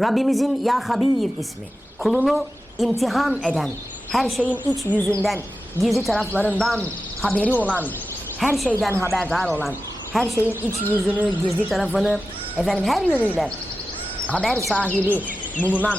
Rabbimizin Ya Habir ismi. Kulunu imtihan eden, her şeyin iç yüzünden, gizli taraflarından haberi olan, her şeyden haberdar olan, her şeyin iç yüzünü, gizli tarafını, efendim her yönüyle haber sahibi bulunan,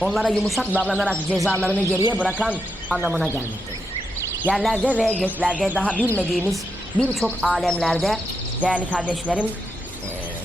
onlara yumuşak davranarak cezalarını geriye bırakan anlamına gelmektedir. Yerlerde ve göklerde daha bilmediğimiz birçok alemlerde değerli kardeşlerim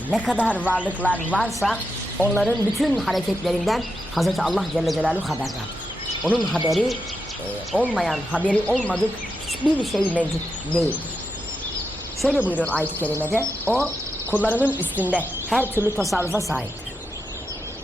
ne kadar varlıklar varsa onların bütün hareketlerinden Hz. Allah Celle Celaluhu haberdardır. Onun haberi e, olmayan, haberi olmadık hiçbir şey mevcut değildir. Şöyle buyuruyor ayet-i kerimede, o kullarının üstünde her türlü tasarrufa sahiptir.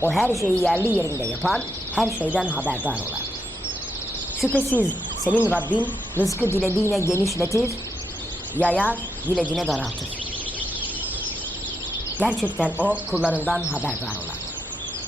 O her şeyi yerli yerinde yapan, her şeyden haberdar olan. Şüphesiz senin Rabbin rızkı dilediğine genişletir, yayar, dilediğine daraltır. Gerçekten o kullarından haberdar olan.